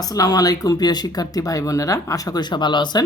আসসালামু আলাইকুম প্রিয় শিক্ষার্থী ভাই বোনেরা, আশা করি সব ভালো আছেন।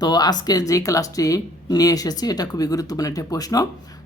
তো আজকে যে ক্লাসটি নিয়ে এসেছি, এটা খুবই গুরুত্বপূর্ণ একটি প্রশ্ন।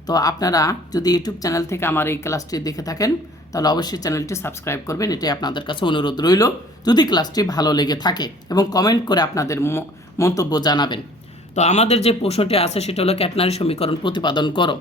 তো আপনারা যদি ইউটিউব চ্যানেল থেকে আমার এই ক্লাসটি দেখে থাকেন, তাহলে অবশ্যই চ্যানেলটি সাবস্ক্রাইব করবেন, এটাই আপনাদের কাছে অনুরোধ রইল। যদি ক্লাসটি ভালো লেগে থাকে এবং কমেন্ট করে আপনাদের মন্তব্য জানাবেন। তো আমাদের যে প্রশ্নটি আছে, সেটা হলো ক্যাটনারি সমীকরণ প্রতিপাদন করো।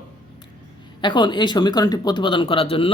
এখন এই সমীকরণটি প্রতিপাদন করার জন্য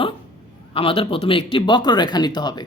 আমাদের প্রথমে একটি বক্ররেখা নিতে হবে।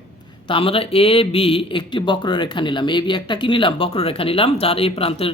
তো আমরা এ বি একটি বক্ররেখা নিলাম। এ বি একটা কি নিলাম? বক্ররেখা নিলাম, যার এই প্রান্তের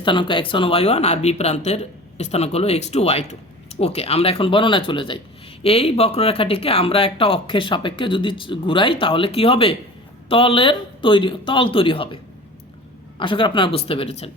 স্থানাঙ্ক এক্স ওয়ান ওয়াই ওয়ান আর বি প্রান্তের স্থানাঙ্ক হলো X two Y two okay আমরা এখন বর্ণনায় চলে যাই। এই বক্ররেখাটিকে আমরা একটা অক্ষের সাপেক্ষে যদি ঘুরাই, তাহলে কি হবে? তলের তৈরি, তল তৈরি হবে। আশা করি আপনারা বুঝতে পেরেছেন।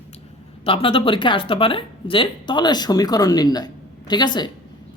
তো আপনাদের পরীক্ষায় আসতে পারে যে তলের সমীকরণ নির্ণয়, ঠিক আছে?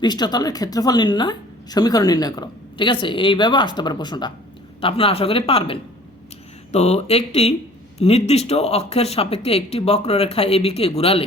পৃষ্ঠতলের ক্ষেত্রফল নির্ণয়, সমীকরণ নির্ণয় করো, ঠিক আছে? এইভাবে আসতে পারে প্রশ্নটা। তা আপনারা আশা করি পারবেন। তো একটি নির্দিষ্ট অক্ষের সাপেক্ষে একটি বক্ররেখা এ বিকে ঘুরালে,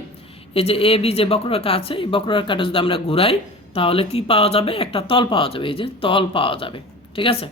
এই যে এ বি যে বক্ররেখা আছে, এই বক্ররেখাটা যদি আমরা ঘুরাই, তাহলে কি পাওয়া যাবে? একটা তল পাওয়া যাবে, এই যে তল পাওয়া যাবে, ঠিক আছে?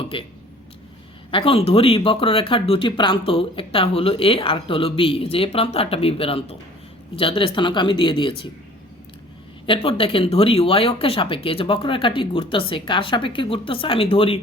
ওকে। এখন ধরি বক্ররেখার দুটি প্রান্ত, একটা হলো এ আর একটা হলো বি যে এ প্রান্ত আর একটা বি প্রান্ত, যাদের স্থানাঙ্ক আমি দিয়ে দিয়েছি। এরপর দেখেন, ধরি ওয়াই অক্ষের সাপেক্ষে যে বক্ররেখাটি ঘুরতেছে, কার সাপেক্ষে ঘুরতেছে? আমি ধরি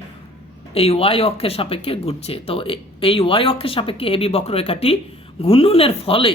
এই ওয়াই অক্ষের সাপেক্ষে ঘুরছে। তো এই ওয়াই অক্ষের সাপেক্ষে এবি বক্ররেখাটি ঘূর্ণনের ফলে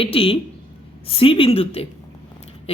এটি সি বিন্দুতে।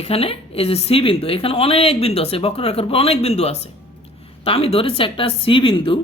এখানে এই যে সি বিন্দু, এখানে অনেক বিন্দু আছে, বক্ররেখার উপর অনেক বিন্দু আছে। তা আমি ধরেছি একটা সি বিন্দু,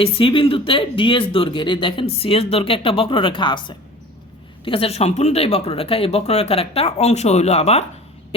এই সি বিন্দুতে ডিএস দৈর্ঘ্যের, এই দেখেন সিএস দৈর্ঘ্যে একটা বক্ররেখা আছে। ঠিক আছে সম্পূর্ণটাই বক্ররেখা, এই বক্ররেখার একটা অংশ হইল আবার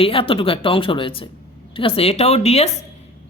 এই এতটুকু একটা অংশ রয়েছে। ঠিক আছে, এটাও ডিএস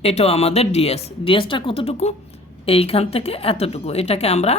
এটাও আমাদের ডিএস ডিএসটা কতটুকু? এইখান থেকে এতটুকু। এটাকে আমরা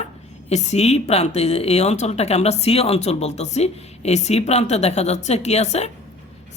এই সি প্রান্তে, এই অঞ্চলটাকে আমরা সি অঞ্চল বলতেছি। এই সি প্রান্তে দেখা যাচ্ছে কি আছে?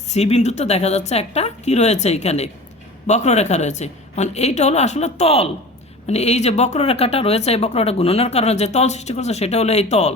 সি বিন্দুতে দেখা যাচ্ছে একটা কি রয়েছে এখানে? বক্ররেখা রয়েছে। মানে এইটা হলো আসলে তল। মানে এই যে বক্ররেখাটা রয়েছে, এই বক্ররেখা গুণনের কারণে যে তল সৃষ্টি করছে, সেটা হলো এই তল।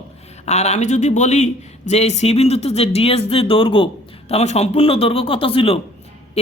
আর আমি যদি বলি যে এই সি বিন্দুতে যে ডিএস যে দৈর্ঘ্য, তো আমার সম্পূর্ণ দৈর্ঘ্য কত ছিল?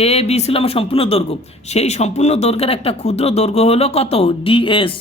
এ বি ছিল আমার সম্পূর্ণ দৈর্ঘ্য। সেই সম্পূর্ণ দৈর্ঘ্যের একটা ক্ষুদ্র দৈর্ঘ্য হলো কত? ডিএস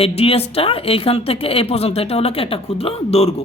এই ডিএসটা এইখান থেকে এই পর্যন্ত, এটা হলো কি একটা ক্ষুদ্র দৈর্ঘ্য।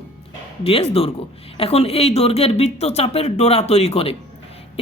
ডিএস দৈর্ঘ্য। এখন এই দৈর্ঘ্যের বৃত্তচাপের ডোরা তৈরি করে।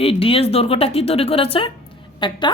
এই ডিএস দৈর্ঘ্যটা কি তৈরি করেছে? একটা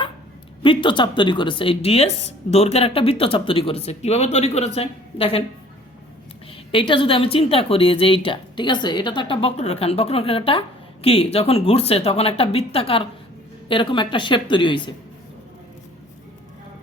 বৃত্তচাপ তৈরি করেছে। এই ডিএস দৈর্ঘ্যের একটা বৃত্তচাপ তৈরি করেছে। কীভাবে তৈরি করেছে? দেখেন, এইটা যদি আমি চিন্তা করি যে এইটা, ঠিক আছে? এটা তো একটা বক্ররেখা বক্ররেখাটা কি, যখন ঘুরছে, তখন একটা বৃত্তাকার এরকম একটা শেপ তৈরি হয়েছে।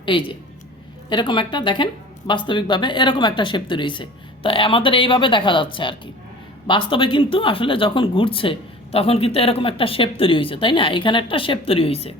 এই যে, এরকম একটা, দেখেন, বাস্তবিকভাবে এরকম একটা শেপ তৈরি হয়েছে। তো আমাদের এইভাবে দেখা যাচ্ছে আর কি। বাস্তবে কিন্তু আসলে যখন ঘুরছে, তখন কিন্তু এরকম একটা শেপ তৈরি হয়েছে, তাই না? এখানে একটা শেপ তৈরি হয়েছে।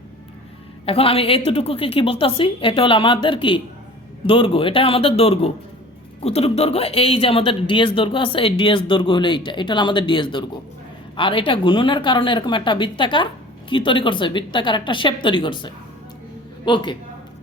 এখন আমি এইটুকুকে কি বলতেছি? এটা হলো আমাদের কি? দৈর্ঘ্য, এটা আমাদের দৈর্ঘ্য। কতটুক দৈর্ঘ্য? এই যে আমাদের ডিএস দৈর্ঘ্য আছে, এই ডিএস দৈর্ঘ্য হলো এইটা। এটা হলো আমাদের ডিএস দৈর্ঘ্য। আর এটা গুণনের কারণে এরকম একটা বৃত্তাকার কি তৈরি করছে? বৃত্তাকার একটা শেপ তৈরি করছে। ওকে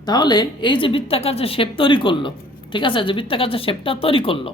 তাহলে এই যে বৃত্তাকার যে শেপ তৈরি করল, ঠিক আছে? যে বৃত্তাকার যে শেপটা তৈরি করল,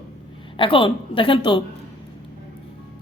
এখন দেখেন তো,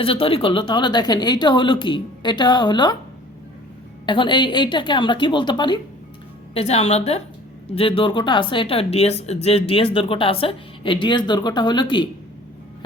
এই যে তৈরি করল, তাহলে দেখেন এইটা হলো কি? এটা হলো, এখন এই, এইটাকে আমরা কি বলতে পারি? এই যে আমাদের যে দৈর্ঘ্যটা আছে, এটা ডিএস যে ডিএস দৈর্ঘ্যটা আছে, এই ডিএস দৈর্ঘ্যটা হলো কি?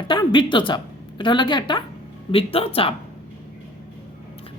একটা বৃত্তচাপ। এটা হলো কি? একটা বৃত্তচাপ।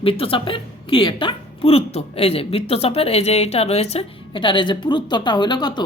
বৃত্তচাপের কি একটা পুরুত্ব? এই যে বৃত্তচাপের এই যে এটা রয়েছে, এটার এই যে পুরুত্বটা হইল কত?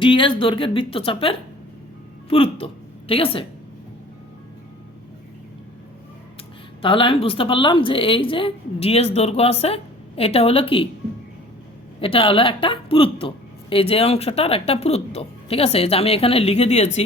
ডিএস দৈর্ঘ্যের বৃত্তচাপের পুরুত্ব, ঠিক আছে? তাহলে আমি বুঝতে পারলাম যে এই যে ডিএস দৈর্ঘ্য আছে, এটা হলো কি? এটা হলো একটা পুরুত্ব। এই যে অংশটার একটা পুরুত্ব, ঠিক আছে? যে আমি এখানে লিখে দিয়েছি,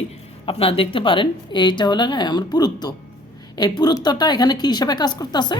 আপনারা দেখতে পারেন, এইটা হলো আমার পুরুত্ব। এই পুরুত্বটা এখানে কি হিসাবে কাজ করতেছে?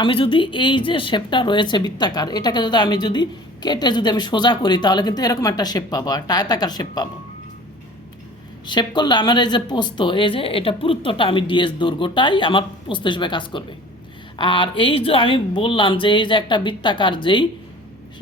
আমি যদি এই যে শেপটা রয়েছে বৃত্তাকার, এটাকে যদি আমি যদি কেটে যদি আমি সোজা করি, তাহলে কিন্তু এরকম একটা শেপ পাবো, একটা আয়তাকার শেপ পাবো। শেপ করলে আমার এই যে পোস্ত, এই যে এটা পুরুত্বটা আমি ডিএস দৈর্ঘ্যটাই আমার পোস্ত হিসেবে কাজ করবে। আর এই যে আমি বললাম যে এই যে একটা বৃত্তাকার যেই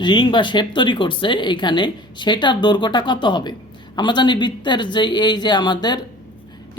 রিং বা শেপ তৈরি করছে এইখানে, সেটার দৈর্ঘ্যটা কত হবে? আমরা জানি বৃত্তের যে এই যে আমাদের,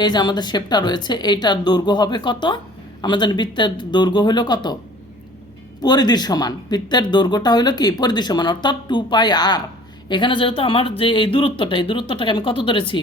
এই যে আমাদের শেপটা রয়েছে, এইটার দৈর্ঘ্য হবে কত? জানি বৃত্তের দৈর্ঘ্য হলো কত? পরিধির সমান। বৃত্তের দৈর্ঘ্যটা হলো কি? পরিধির সমান, অর্থাৎ টু পাই আর এখানে যেহেতু আমার যে এই দূরত্বটা, এই দূরত্বটাকে আমি কত ধরেছি?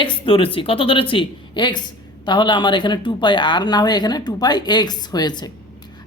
এক্স ধরেছি। কত ধরেছি? এক্স তাহলে আমার এখানে টু পাই আর না হয়ে এখানে টু পাই এক্স হয়েছে।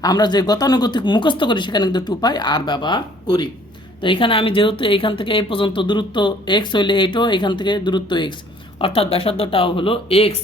আমরা যে গতানুগতিক মুখস্থ করি, সেখানে কিন্তু টু পাই আর ব্যবহার করি। তো এখানে আমি যেহেতু এইখান থেকে এই পর্যন্ত দূরত্ব এক্স হইলে এইটাও এখান থেকে দূরত্ব এক্স অর্থাৎ ব্যাসার্ধটাও হলো এক্স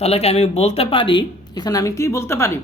তাহলে কি আমি বলতে পারি? এখানে আমি কি বলতে পারি?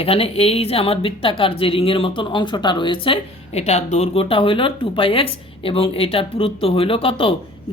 এখানে এই যে আমার বৃত্তাকার যে রিংয়ের মতন অংশটা রয়েছে এটার দৈর্ঘ্যটা হইল টু পাই এক্স এবং এটার পুরুত্ব হইল কত?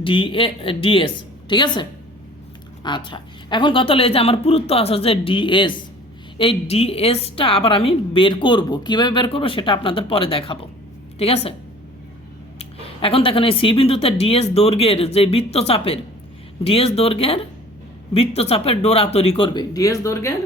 ডি এ ডিএস ঠিক আছে? আচ্ছা এখন কত হলো এই যে আমার পুরুত্ব আছে যে ডিএস এই ডিএসটা আবার আমি বের করব। কীভাবে বের করব সেটা আপনাদের পরে দেখাবো, ঠিক আছে? এখন দেখেন এই সি বিন্দুতে ডিএস দৈর্ঘ্যের যে বৃত্তচাপের ডিএস দৈর্ঘ্যের বৃত্তচাপের ডোরা তৈরি করবে। ডিএস দৈর্ঘ্যের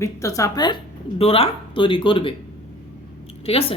বৃত্তচাপের ডোরা তৈরি করবে। ঠিক আছে?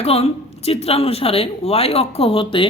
এখন চিত্রানুসারে ওয়াই অক্ষ হতে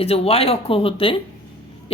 এই যে ওয়াই অক্ষ হতে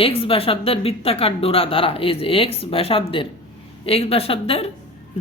এক্স ব্যাসার্ধের বৃত্তাকার ডোরা দ্বারা এই যে এক্স ব্যাসার্ধের এক্স ব্যাসার্ধের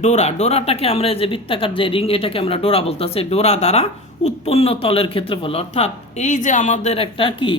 ডোরা ডোরাটাকে আমরা এই যে বৃত্তাকার যে রিং এটাকে আমরা ডোরা বলতেছি ডোরা দ্বারা উৎপন্ন তলের ক্ষেত্রফল। অর্থাৎ এই যে আমাদের একটা কি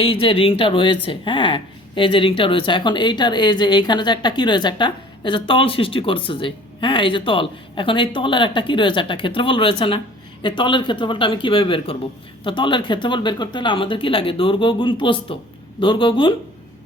এই যে রিংটা রয়েছে হ্যাঁ এই যে রিংটা রয়েছে। এখন এইটার এই যে এইখানে যে একটা কি রয়েছে একটা? এই যে তল সৃষ্টি করছে যে। হ্যাঁ এই যে তল। এখন এই তলের একটা কি রয়েছে? একটা ক্ষেত্রফল রয়েছে না। এই তলের ক্ষেত্রফলটা আমি কীভাবে বের করব? তো তলের ক্ষেত্রফল বের করতে হলে আমাদের কি লাগে? দৈর্ঘ্য গুণ পোস্ত। দৈর্ঘ্য গুণ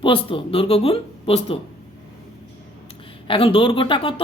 পোস্ত। দৈর্ঘ্য গুণ পোস্ত। এখন দৈর্ঘ্যটা কত?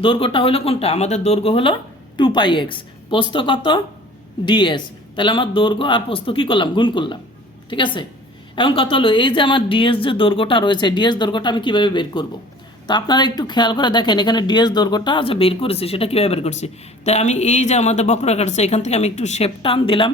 দৈর্ঘ্যটা হলো কোনটা? আমাদের দৈর্ঘ্য হলো টু পাই এক্স পোস্ত কত? ডিএস তাহলে আমার দৈর্ঘ্য আর পোস্ত কী করলাম? গুণ করলাম। ঠিক আছে? এখন কত হলো, এই যে আমার ডিএস যে দৈর্ঘ্যটা রয়েছে ডিএস দৈর্ঘ্যটা আমি কীভাবে বের করব? তো আপনারা একটু খেয়াল করে দেখেন, এখানে ডিএস দৈর্ঘ্যটা যে বের করেছি, সেটা কীভাবে বের করছি? তাই আমি এই যে আমাদের বক্ররেখা আছে এখান থেকে আমি একটু শেপ টান দিলাম,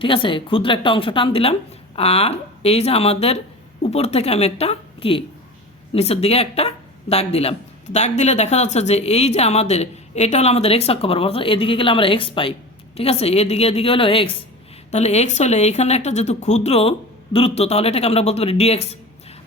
ঠিক আছে? ক্ষুদ্র একটা অংশ টান দিলাম, আর এই যে আমাদের উপর থেকে আমি একটা কি, নিচের দিকে একটা দাগ দিলাম। দাগ দিলে দেখা যাচ্ছে যে এই যে আমাদের, এটা হলো আমাদের এক্স অক্ষ বরাবর, অর্থাৎ এদিকে গেলে আমরা এক্স পাই, ঠিক আছে? এদিকে এদিকে হলো এক্স তাহলে এক্স হলে এইখানে একটা যেহেতু ক্ষুদ্র দূরত্ব, তাহলে এটাকে আমরা বলতে পারি ডিএক্স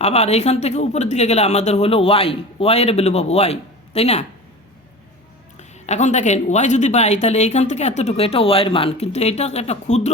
আবার এইখান থেকে উপরের দিকে গেলে আমাদের হলো ওয়াই ওয়াই এর ভ্যালু পাবো ওয়াই তাই না? এখন দেখেন ওয়াই যদি পাই, তাহলে এইখান থেকে এতটুকু, এটা ওয়াইয়ের মান, কিন্তু এটা একটা ক্ষুদ্র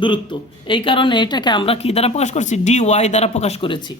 দূরত্ব। এই কারণে এটাকে আমরা কি দ্বারা প্রকাশ করছি? ডি ওয়াই দ্বারা প্রকাশ করেছি।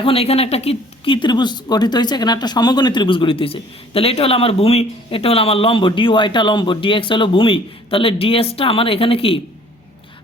এখন এখানে একটা কি কি ত্রিভুজ গঠিত হয়েছে? এখানে একটা সমগণী ত্রিভুজ গঠিত হয়েছে। তাহলে এটা হলো আমার ভূমি, এটা হলো আমার লম্ব ডি ওয়াইটা লম্ব ডিএক্স হলো ভূমি। তাহলে ডিএসটা আমার এখানে কি?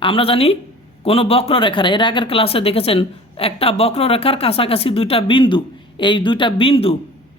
আমরা জানি কোনো বক্ররেখার এর আগের ক্লাসে দেখেছেন, একটা বক্ররেখার কাছাকাছি দুইটা বিন্দু। এই দুইটা বিন্দু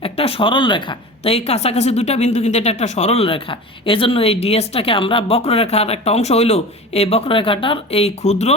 একটা সরল রেখা। তো এই কাছাকাছি দুইটা বিন্দু কিন্তু এটা একটা সরল রেখা। এজন্য এই ডিএসটাকে আমরা বক্ররেখার একটা অংশ হইল এই বক্ররেখাটার এই ক্ষুদ্র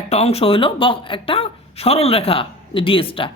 একটা অংশ হইল একটা সরল রেখা ডিএসটা।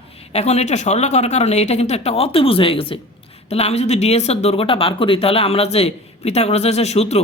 এখন এটা সরল রেখা হওয়ার কারণে এটা কিন্তু একটা অতিভুজ হয়ে গেছে। তাহলে আমি যদি ডিএসের দৈর্ঘ্যটা বার করি, তাহলে আমরা যে পিথাগোরাসের সূত্র,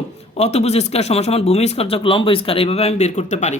অতিভুজ স্কয়ার সমান সমান ভূমি স্কয়ার যোগ লম্ব স্কয়ার, এইভাবে আমি বের করতে পারি।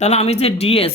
তাহলে আমি যে ডিএস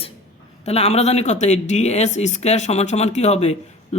তাহলে আমরা জানি কত? এই ডিএস স্কোয়ার সমান সমান কী হবে?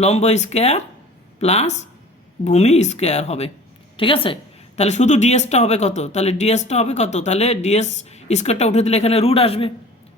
লম্ব স্কোয়ার প্লাস ভূমি স্কোয়ার হবে। ঠিক আছে? তাহলে শুধু ডিএসটা হবে কত? তাহলে ডিএসটা হবে কত? তাহলে ডিএস স্কোয়ারটা উঠে দিলে এখানে রুট আসবে।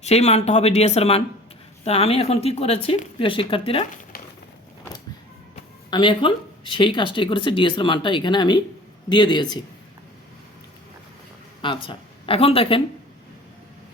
সেই মানটা হবে ডিএস এর মান। তা আমি এখন কি করেছি? প্রিয় শিক্ষার্থীরা, আমি এখন সেই কাজটাই করেছি ডিএস এর মানটা এখানে আমি দিয়ে দিয়েছি। আচ্ছা এখন দেখেন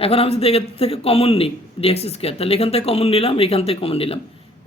এখন আমি যদি এখান থেকে কমন নিই ডিএক্স স্কোয়ার তাহলে এখান থেকে কমন নিলাম, এখান থেকে কমন নিলাম।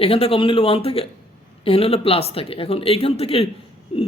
এখান থেকে কমন নিলে ওয়ান থেকে, এখানে হলো প্লাস থাকে। এখন এইখান থেকে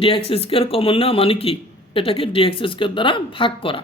ডিএক্স স্কোয়ার কমন নেওয়া মানে কি? এটাকে ডিএক্স স্কোয়ার দ্বারা ভাগ করা।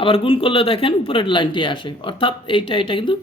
আবার গুণ করলে দেখেন, উপরের লাইনটি আসে। অর্থাৎ এইটা, এটা কিন্তু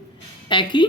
একই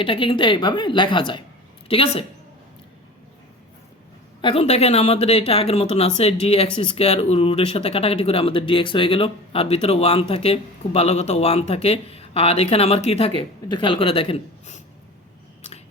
এটাকে কিন্তু এইভাবে লেখা যায়। ঠিক আছে? এখন দেখেন আমাদের এটা আগের মতন আছে ডি এক্স স্কোয়ার রুটের সাথে কাটাকাটি করে আমাদের ডিএক্স হয়ে গেল। আর ভিতরে ওয়ান থাকে, খুব ভালো কথা ওয়ান থাকে। আর এখানে আমার কি থাকে? একটু খেয়াল করে দেখেন।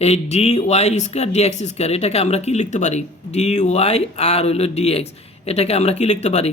এই D Y square DX square এটাকে আমরা কি লিখতে পারি? ডি ওয়াই আর হইল ডিএক্স এটাকে আমরা কি লিখতে পারি?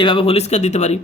এইভাবে হোল স্কোয়ার দিতে পারি।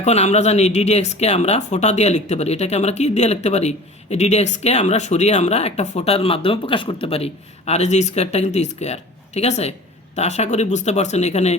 এখন আমরা জানি ডিডিএক্সকে আমরা ফোটা দিয়ে লিখতে পারি। এটাকে আমরা কি দিয়ে লিখতে পারি? এই ডিডিএক্সকে আমরা সরিয়ে আমরা একটা ফোটার মাধ্যমে প্রকাশ করতে পারি। আর এই যে স্কোয়ারটা কিন্তু স্কোয়ার, ঠিক আছে? তা আশা করি বুঝতে পারছেন এখানে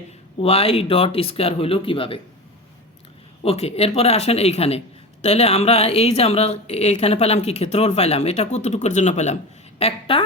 ওয়াই ডট স্কোয়ার হইল কীভাবে। ওকে, এরপরে আসেন এইখানে। তাহলে আমরা এই যে আমরা এইখানে পেলাম কি ক্ষেত্রফল পাইলাম, এটা কতটুকুর জন্য পেলাম? একটা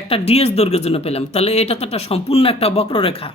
একটা ডিএস দৈর্ঘ্যের জন্য পেলাম। তাহলে এটা তো একটা সম্পূর্ণ একটা বক্ররেখা।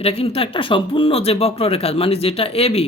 এটা কিন্তু একটা সম্পূর্ণ যে বক্ররেখা মানে যেটা এবি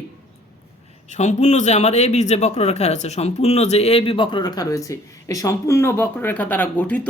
সম্পূর্ণ যে আমার এ বি যে বক্ররেখা আছে সম্পূর্ণ যে এ বি বক্ররেখা রয়েছে, এই সম্পূর্ণ বক্ররেখা দ্বারা গঠিত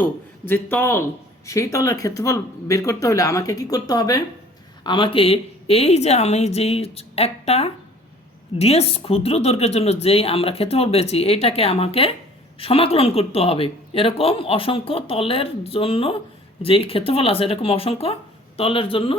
যে তল, সেই তলের ক্ষেত্রফল বের করতে হলে আমাকে কি করতে হবে? আমাকে এই যে আমি যেই একটা ডিএস ক্ষুদ্র দৈর্ঘ্যের জন্য যেই আমরা ক্ষেত্রফল পেয়েছি, এইটাকে আমাকে সমাকলন করতে হবে। এরকম অসংখ্য তলের জন্য যেই ক্ষেত্রফল আছে, এরকম অসংখ্য তলের জন্য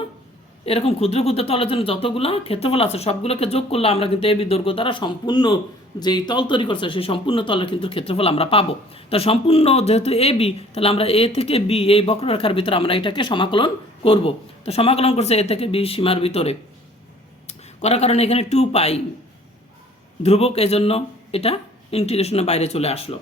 এরকম ক্ষুদ্র ক্ষুদ্র তলের জন্য যতগুলো ক্ষেত্রফল আছে, সবগুলোকে যোগ করলে আমরা কিন্তু এবি দৈর্ঘ্য দ্বারা সম্পূর্ণ যেই তল তৈরি করছে, সেই সম্পূর্ণ তলের কিন্তু ক্ষেত্রফল আমরা পাবো। তা সম্পূর্ণ যেহেতু এ, বি, তাহলে আমরা এ থেকে বি, এই বক্ররেখার ভিতরে আমরা এটাকে সমাকলন করব। তো সমাকলন করছে এ থেকে বি সীমার ভিতরে। করার কারণে এখানে টু পাই ধ্রুবক এই জন্য এটা ইন্টিগ্রেশনের বাইরে চলে আসলো।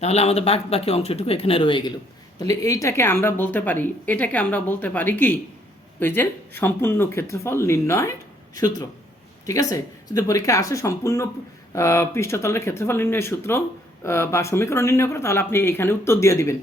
তাহলে আমাদের বাকি বাকি অংশটুকু এখানে রয়ে গেল। তাহলে এইটাকে আমরা বলতে পারি, এটাকে আমরা বলতে পারি কি? যে সম্পূর্ণ ক্ষেত্রফল নির্ণয়ের সূত্র, ঠিক আছে? যদি পরীক্ষা আসে সম্পূর্ণ পৃষ্ঠতলের ক্ষেত্রফল নির্ণয়ের সূত্র বা সমীকরণ নির্ণয় করে, তাহলে আপনি এখানে উত্তর দিয়ে দিবেন,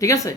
ঠিক আছে?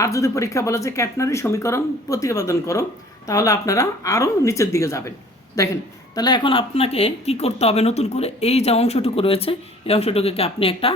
আর যদি পরীক্ষা বলে যে ক্যাটনারি সমীকরণ প্রতিপাদন করো, তাহলে আপনারা আরও নিচের দিকে যাবেন। দেখেন, তাহলে এখন আপনাকে কি করতে হবে নতুন করে? এই যে অংশটুকু রয়েছে, এই অংশটুকুকে আপনি একটা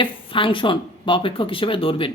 এফ ফাংশন বা অপেক্ষক হিসেবে ধরবেন।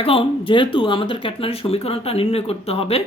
এখন যেহেতু আমাদের ক্যাটনারি সমীকরণটা নির্ণয় করতে হবে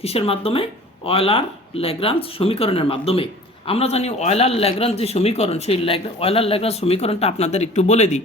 কিসের মাধ্যমে? অয়লার ল্যাগ্রান্স সমীকরণের মাধ্যমে। আমরা জানি অয়লার ল্যাগ্রান্স যে সমীকরণ, সেই অয়লার ল্যাগ্রান্স সমীকরণটা আপনাদের একটু বলে দিই।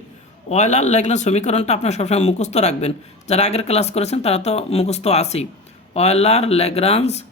অয়লার ল্যাগ্রান্স সমীকরণটা আপনারা সবসময় মুখস্থ রাখবেন। যারা আগের ক্লাস করেছেন, তারা তো মুখস্থ আছেই। অয়লার ল্যাগ্রান্স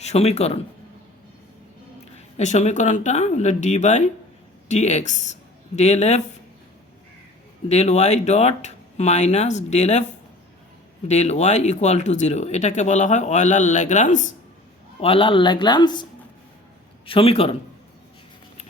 সমীকরণ। এই সমীকরণটা হলো D by T X del F del Y dot minus del F del Y equal to zero এটাকে বলা হয় অয়লার ল্যাগ্রান্স অয়লার ল্যাগ্রান্স সমীকরণ।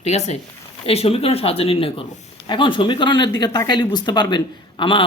ঠিক আছে? এই সমীকরণ সাহায্যে নির্ণয় করব। এখন সমীকরণের দিকে তাকাইলে বুঝতে পারবেন, আমার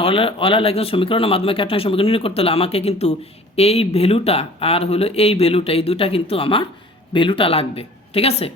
অয়লার ল্যাগ্রান্স সমীকরণের মাধ্যমে ক্যাপ্টেন সমীকরণ নির্ণয় করতে হলে আমাকে কিন্তু এই ভ্যালুটা আর হলো এই ভ্যালুটা, এই দুটা কিন্তু আমার ভ্যালুটা লাগবে। ঠিক আছে?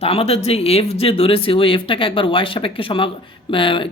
তো আমাদের যে এফ যে ধরেছে, ওই এফটাকে একবার ওয়াই সাপেক্ষে সমা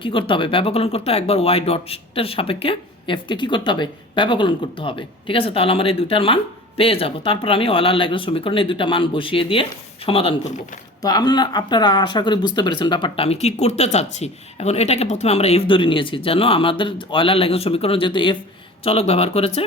কী করতে হবে? ব্যবকলন করতে একবার ওয়াই ডটের সাপেক্ষে এফকে কী করতে হবে? ব্যবকলন করতে হবে। ঠিক আছে? তাহলে আমার এই দুইটার মান পেয়ে যাব। তারপর আমি অয়লার ল্যাগ্রান্স সমীকরণে এই দুইটা মান বসিয়ে দিয়ে সমাধান করব। তো আমরা, আপনারা আশা করি বুঝতে পেরেছেন ব্যাপারটা। আমি কি করতে চাচ্ছি? এখন এটাকে প্রথমে আমরা এফ ধরে নিয়েছি, যেন আমাদের অয়লার ল্যাগ্রান্স সমীকরণ যেহেতু এফ চলক ব্যবহার করেছে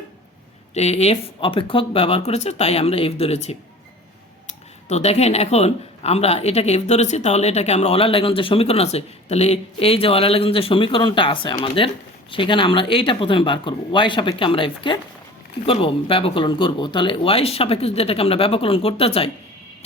এফ অপেক্ষক ব্যবহার করেছে, তাই আমরা এফ ধরেছি। তো দেখেন এখন আমরা এটাকে এফ ধরেছি, তাহলে এটাকে আমরা অলার ল্যাগ্রাঞ্জ যে সমীকরণ আছে। তাহলে এই যে অলার ল্যাগ্রাঞ্জ যে সমীকরণটা আছে আমাদের সেখানে আমরা এইটা প্রথমে বার করব। ওয়াই সাপেক্ষে আমরা এফকে কী করব? ব্যবকলন করব। তাহলে ওয়াই সাপেক্ষে যদি এটাকে আমরা ব্যবকলন করতে চাই,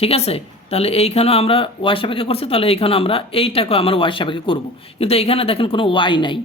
ঠিক আছে? তাহলে এইখানেও আমরা ওয়াই সাপেক্ষে করছি, তাহলে এইখানে আমরা এইটাকে আমরা ওয়াই সাপেক্ষে করব। কিন্তু এইখানে দেখেন কোনো ওয়াই নাই।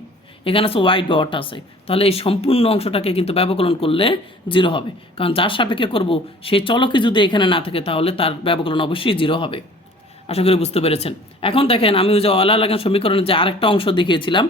এখানে আছে ওয়াই ডট আছে। তাহলে এই সম্পূর্ণ অংশটাকে কিন্তু ব্যবকলন করলে জিরো হবে। কারণ যার সাপেক্ষে করব সেই চলকে যদি এখানে না থাকে, তাহলে তার ব্যবকলন অবশ্যই জিরো হবে। আশা করি বুঝতে পেরেছেন। এখন দেখেন, আমি ওই যে অলা লাগান সমীকরণের যে আরেকটা অংশ দেখিয়েছিলাম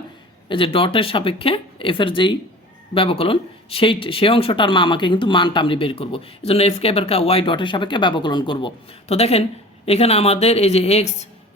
এই যে ডটের সাপেক্ষে এফের যেই ব্যবকলন, সেই সেই অংশটার মা আমাকে কিন্তু মানটা আমি বের করব। এই জন্য এফকে এবার ওয়াই ডটের সাপেক্ষে ব্যবকলন করব। তো দেখেন, এখানে আমাদের এই যে এক্স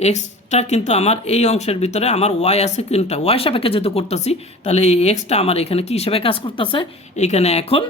এক্সটা কিন্তু আমার এই অংশের ভিতরে আমার ওয়াই আছে কোনটা? ওয়াই সাপেক্ষে যেহেতু করতেছি, তাহলে এই এক্সটা আমার এখানে কী হিসেবে কাজ করতেছে? এখানে এখন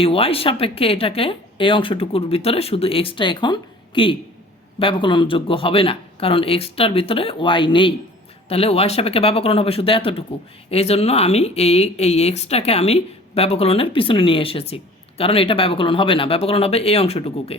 এই ওয়াই সাপেক্ষে এটাকে এই অংশটুকুর ভিতরে শুধু এক্সটা এখন কি? ব্যবকলনযোগ্য হবে না, কারণ এক্সটার ভিতরে ওয়াই নেই। তাহলে ওয়াই সাপেক্ষে ব্যবকলন হবে শুধু এতটুকু। এই জন্য আমি এই এই এক্সটাকে আমি ব্যবকলনের পিছনে নিয়ে এসেছি। কারণ এটা ব্যবকলন হবে না, ব্যবকলন হবে এই অংশটুকুকে।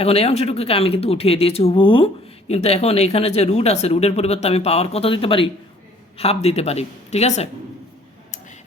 এখন এই অংশটুকুকে আমি কিন্তু উঠিয়ে দিয়েছি হুবহু। কিন্তু এখন এখানে যে রুট আছে রুটের পরিবর্তে আমি পাওয়ার কত দিতে পারি? হাফ দিতে পারি, ঠিক আছে?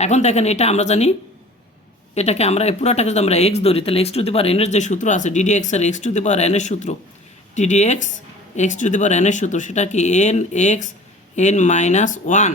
এখন দেখেন এটা আমরা জানি, এটাকে আমরা, এই পুরোটাকে যদি আমরা এক্স ধরি, তাহলে এক্স টু দি পাওয়ার এনের যে সূত্র আছে ডিডি এক্সের এক্স টু দি পাওয়ার এনের সূত্র। DD X X to the power এনের সূত্র, সেটা কি N X N minus one,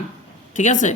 ঠিক আছে?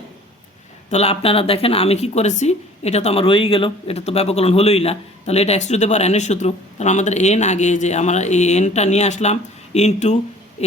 তাহলে আপনারা দেখেন, আমি কি করেছি? এটা তো আমার রয়েই গেল, এটা তো ব্যবকলন হলোই না। তাহলে এটা এক্স টু দি পাওয়ার এনের সূত্র। তাহলে আমাদের এন আগে যে আমরা এই এনটা নিয়ে আসলাম ইনটু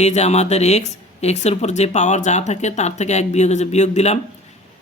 এই যে আমাদের এক্স এক্সের উপর যে পাওয়ার যা থাকে, তার থেকে এক বিয়োগ যে বিয়োগ দিলাম।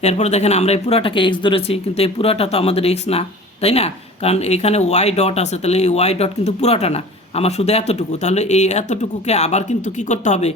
এরপরে দেখেন, আমরা এই পুরাটাকে এক্স ধরেছি, কিন্তু এই পুরাটা তো আমাদের এক্স না, তাই না? কারণ এখানে ওয়াই ডট আছে, তাহলে এই ওয়াই ডট কিন্তু পুরাটা না। আমার শুধু এতটুকু। তাহলে এই এতটুকুকে আবার কিন্তু কি করতে হবে?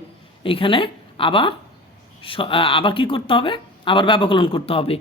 এখানে আবার আবার কি করতে হবে? আবার ব্যবকলন করতে হবে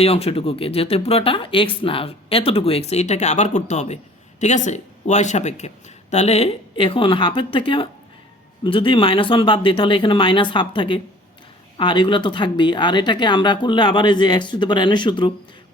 এই অংশটুকুকে। যেহেতু পুরোটা এক্স না, এতটুকু এক্স এটাকে আবার করতে হবে। ঠিক আছে? ওয়াই সাপেক্ষে। তাহলে এখন হাফের থেকে যদি মাইনাস ওয়ান বাদ দিই, তাহলে এখানে মাইনাস হাফ থাকে। আর এগুলো তো থাকবেই। আর এটাকে আমরা করলে আবার এই যে এক্স টু দি পাওয়ার এনের সূত্র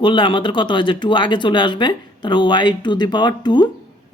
করলে আমাদের কত হয়? যে টু আগে চলে আসবে তার Y to the power two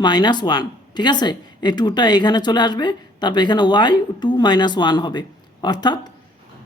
minus one ঠিক আছে? এই টুটা এখানে চলে আসবে, তারপর এখানে ওয়াই টু মাইনাস ওয়ান হবে। অর্থাৎ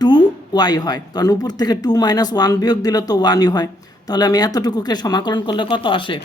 টু ওয়াই হয়। কারণ উপর থেকে টু মাইনাস ওয়ান বিয়োগ দিলে তো ওয়ানই হয়। তাহলে আমি এতটুকুকে সমাকলন করলে কত আসে?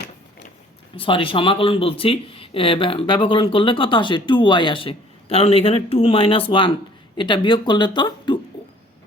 সরি সমাকলন বলছি ব্যবকলন করলে কত আসে? টু ওয়াই আসে। কারণ এখানে টু মাইনাস ওয়ান এটা বিয়োগ করলে তো টু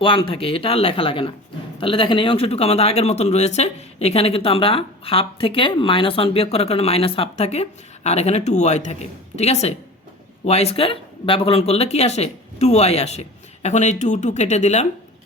ওয়ান থাকে। এটা আর লেখা লাগে না। তাহলে দেখেন এই অংশটুকু আমাদের আগের মতন রয়েছে। এখানে কিন্তু আমরা হাফ থেকে মাইনাস ওয়ান বিয়োগ করার কারণে মাইনাস হাফ থাকে, আর এখানে টু ওয়াই থাকে। ঠিক আছে? ওয়াই স্কোয়ার ব্যবকলন করলে কি আসে? টু ওয়াই আসে। এখন এই টু টু কেটে দিলাম।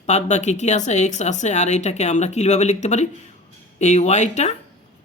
বাদ বাকি কী আছে? এক্স আছে, আর এইটাকে আমরা কীভাবে লিখতে পারি? এই ওয়াইটা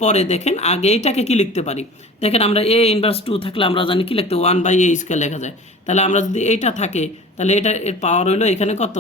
পরে দেখেন, আগে এইটাকে কি লিখতে পারি? দেখেন আমরা এ ইনভার্স টু থাকলে আমরা জানি কি লিখতে ওয়ান বাই এ স্কোয়ার লেখা যায়। তাহলে আমরা যদি এইটা থাকে, তাহলে এটা এর পাওয়ার হইল এখানে কত?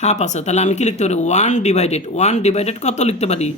হাফ আছে। তাহলে আমি কি লিখতে পারি? ওয়ান ডিভাইডেড ওয়ান ডিভাইডেড কত লিখতে পারি?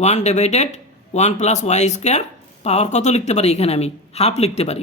One divided one plus Y square power কত লিখতে পারি এখানে আমি? হাফ লিখতে পারি।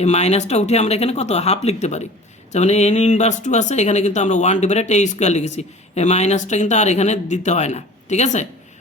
এই মাইনাসটা উঠে আমরা এখানে কত? হাফ লিখতে পারি। যেমন এন ইনভার্স টু আছে, এখানে কিন্তু আমরা ওয়ান ডিভাইডেড এ স্কোয়ার লিখেছি। এই মাইনাসটা কিন্তু আর এখানে দিতে হয় না, ঠিক আছে?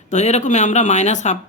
তো এরকমই আমরা মাইনাস হাফ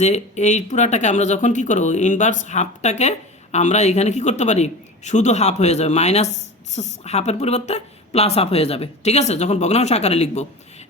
যে এই পুরাটাকে আমরা যখন কি করব? ইনভার্স হাফটাকে আমরা এখানে কি করতে পারি? শুধু হাফ হয়ে যাবে। মাইনাস হাফের পরিবর্তে প্লাস হাফ হয়ে যাবে, ঠিক আছে? যখন ভগ্নাংশ আকারে লিখব।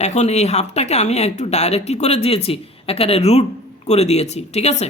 এখন এই হাফটাকে আমি একটু ডাইরেক্ট কি করে দিয়েছি একারে রুট করে দিয়েছি, ঠিক আছে?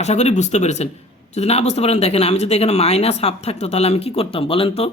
আশা করি বুঝতে পেরেছেন। যদি না বুঝতে পারেন, দেখেন আমি যদি এখানে মাইনাস হাফ থাকতো, তাহলে আমি কি করতাম বলেন তো?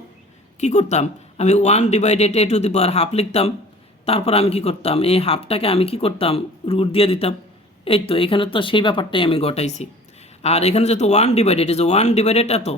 কি করতাম? আমি one divided A to the power half লিখতাম। তারপর আমি কি করতাম? এই হাফটাকে আমি কি করতাম? রুট দিয়ে দিতাম। এই তো, এখানে তো সেই ব্যাপারটাই আমি ঘটাইছি। আর এখানে যেহেতু ওয়ান ডিভাইডেড যে ওয়ান ডিভাইডেড এত,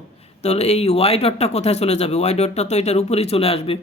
তাহলে এই ওয়াই ডটটা কোথায় চলে যাবে? ওয়াই ডটটা তো এটার উপরেই চলে আসবে।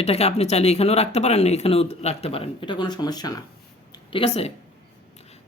এটাকে আপনি চাইলে এখানেও রাখতে পারেন, এখানেও রাখতে পারেন। এটা কোনো সমস্যা না। ঠিক আছে?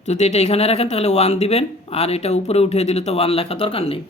যদি এটা এখানে রাখেন তাহলে ওয়ান দিবেন, আর এটা উপরে উঠিয়ে দিলে তো ওয়ান লেখা দরকার নেই।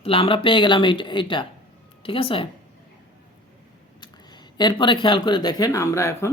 তাহলে আমরা পেয়ে গেলাম এইটা, ঠিক আছে? এরপরে খেয়াল করে দেখেন আমরা এখন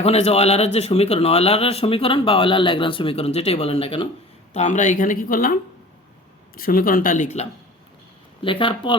এখন এই যে অয়লারের যে সমীকরণ অয়লারের সমীকরণ বা অয়লার ল্যাগ্রান সমীকরণ, যেটাই বলেন না কেন, তো আমরা এখানে কি করলাম? সমীকরণটা লিখলাম। লেখার পর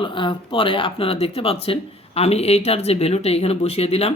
পরে আপনারা দেখতে পাচ্ছেন, আমি এইটার যে ভ্যালুটা এখানে বসিয়ে দিলাম,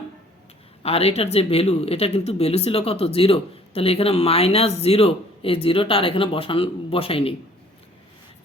আর এটার যে ভ্যালু এটা কিন্তু ভ্যালু ছিল কত? জিরো তাহলে এখানে মাইনাস জিরো এই জিরোটা আর এখানে বসান, বসাইনি।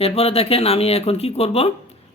এরপরে দেখেন আমি এখন কি করব?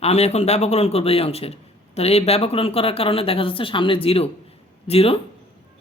আমি এখন ব্যবকরণ করব এই অংশের। তাহলে এই ব্যবকরণ করার কারণে দেখা যাচ্ছে সামনে জিরো জিরো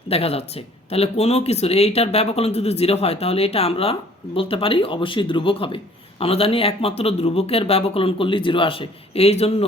দেখা যাচ্ছে। তাহলে কোনো কিছুর, এইটার ব্যবকলন যদি জিরো হয়, তাহলে এটা আমরা বলতে পারি অবশ্যই ধ্রুবক হবে। আমরা জানি একমাত্র ধ্রুবকের ব্যবকলন করলেই জিরো আসে। এই জন্য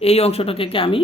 এই অংশটাকে আমি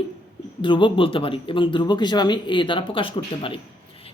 ধ্রুবক বলতে পারি এবং ধ্রুবক হিসেবে আমি এ দ্বারা প্রকাশ করতে পারি।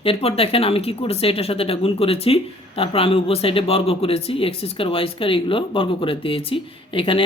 এরপর দেখেন আমি কি করেছি, এটার সাথে এটা গুণ করেছি, তারপর আমি উপর সাইডে বর্গ করেছি এক্স স্কোয়ার ওয়াই স্কোয়ার এগুলো বর্গ করে দিয়েছি, এখানে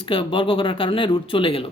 স্কোয়ার বর্গ করার কারণে রুট চলে গেল।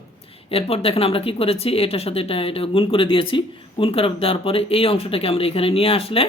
এরপর দেখেন আমরা কি করেছি, এটার সাথে এটা এটা গুণ করে দিয়েছি, গুণ করে দেওয়ার পরে এই অংশটাকে আমরা এখানে নিয়ে আসলে,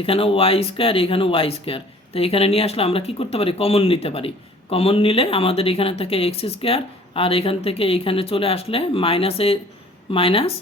এখানে ওয়াই স্কোয়ার এখানে ওয়াই স্কোয়ার তো এখানে নিয়ে আসলে আমরা কি করতে পারি কমন নিতে পারি। কমন নিলে আমাদের এখানে থেকে এক্স স্কোয়ার আর এখান থেকে এখানে চলে আসলে মাইনাসে মাইনাস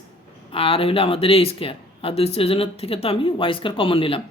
আর হইল আমাদের এ স্কোয়ার আর দুই জনের থেকে তো আমি ওয়াই স্কোয়ার কমন নিলাম।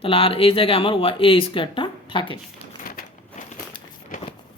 তাহলে আর এই জায়গায় আমার ওয়াই এ স্কোয়ারটা থাকে।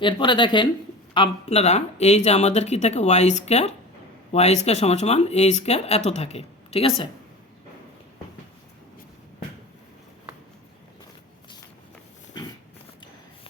এরপরে দেখেন, আপনারা এই যে আমাদের কি থাকে? ওয়াই স্কোয়ার ওয়াই স্কোয়ার সমান সমান এ স্কোয়ার এত থাকে, ঠিক আছে?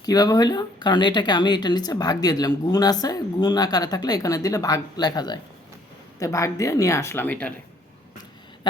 কীভাবে হইল? কারণ এটাকে আমি এটা নিচে ভাগ দিয়ে দিলাম। গুণ আছে, গুণ আকারে থাকলে এখানে দিলে ভাগ লেখা যায়। তাই ভাগ দিয়ে নিয়ে আসলাম এটারে।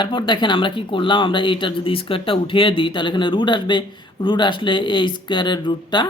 এরপর দেখেন আমরা কি করলাম? আমরা এইটার যদি স্কোয়ারটা উঠিয়ে দিই, তাহলে এখানে রুট আসবে। রুট আসলে এই স্কোয়ারের রুটটা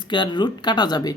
স্কোয়ার রুট কাটা যাবে।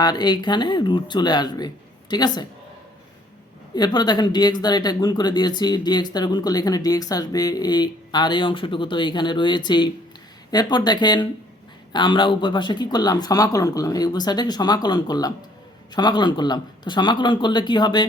আর এইখানে রুট চলে আসবে। ঠিক আছে? এরপরে দেখেন ডিএক্স দ্বারা এটা গুণ করে দিয়েছি। ডিএক্স দ্বারা গুণ করলে এখানে ডিএক্স আসবে। এই আর এই অংশটুকু তো এইখানে রয়েছেই। এরপর দেখেন আমরা উভয় পাশে কী করলাম? সমাকলন করলাম। এই উভয় সাইডে সমাকলন করলাম। সমাকলন করলাম। তো সমাকলন করলে কি হবে?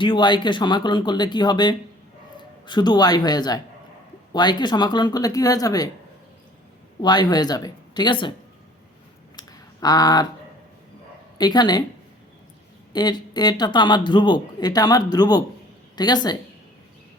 ডি ওয়াইকে সমাকলন করলে কি হবে? শুধু ওয়াই হয়ে যায়। ওয়াইকে সমাকলন করলে কি হয়ে যাবে? ওয়াই হয়ে যাবে, ঠিক আছে? আর এইখানে এর, এটা তো আমার ধ্রুবক, এটা আমার ধ্রুবক, ঠিক আছে?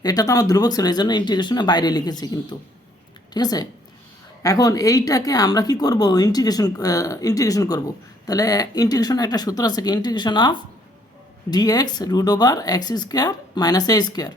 এটা তো আমার ধ্রুবক ছিল এই জন্য ইন্টিগ্রেশনে বাইরে লিখেছি কিন্তু, ঠিক আছে? এখন এইটাকে আমরা কি করব? ইন্টিগ্রেশন ইন্টিগ্রেশন করব। তাহলে ইন্টিগ্রেশনের একটা সূত্র আছে কি? Integration of DX root over X square minus A square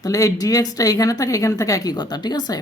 তাহলে এই ডিএক্সটা এখানে থাকে এখানে থাকে একই কথা, ঠিক আছে?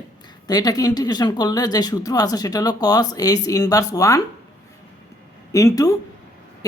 তো এটাকে ইন্টিগ্রেশন করলে যে সূত্র আছে সেটা হলো cos H inverse one into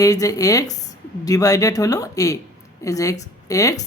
এই যে এক্স ডিভাইডেড হলো এ এই যে এক্স এক্স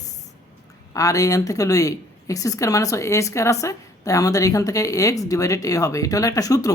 আর এখান থেকে হলো A X square minus A square আছে, তাই আমাদের এখান থেকে এক্স ডিভাইডেড এ হবে। এটা হলো একটা সূত্র।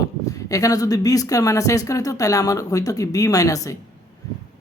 এখানে যদি B square minus A square হতো তাহলে আমার হয়তো কি বি মাইনাস এ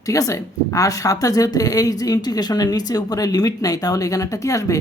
ঠিক আছে? আর সাথে যেহেতু এই যে ইন্টিগ্রেশনের নিচে উপরে লিমিট নাই, তাহলে এখানে একটা কি আসবে?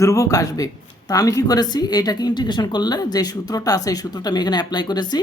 ধ্রুবক আসবে। তা আমি কি করেছি? এইটাকে ইন্টিগ্রেশন করলে যে সূত্রটা আছে, এই সূত্রটা আমি এখানে অ্যাপ্লাই করেছি।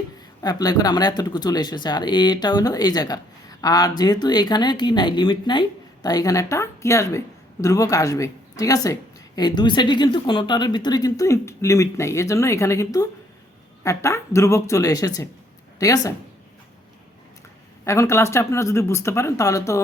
অ্যাপ্লাই করে আমার এতটুকু চলে এসেছে। আর এটা হলো এই জায়গার। আর যেহেতু এখানে কি নাই লিমিট নাই, তাই এখানে একটা কি আসবে? ধ্রুবক আসবে। ঠিক আছে? এই দুই সাইডে কিন্তু কোনোটার ভিতরে কিন্তু লিমিট নাই। এর জন্য এখানে কিন্তু একটা ধ্রুবক চলে এসেছে। ঠিক আছে? এখন ক্লাসটা আপনারা যদি বুঝতে পারেন, তাহলে তো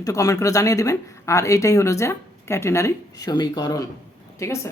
একটু কমেন্ট করে জানিয়ে দিবেন। আর এইটাই হলো যে ক্যাটেনারি সমীকরণ। ঠিক আছে?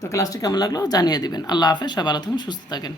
তো ক্লাসটি কেমন লাগল? জানিয়ে দিবেন। আল্লাহ হাফেজ, সবাই ভালো থাকুন, সুস্থ থাকেন।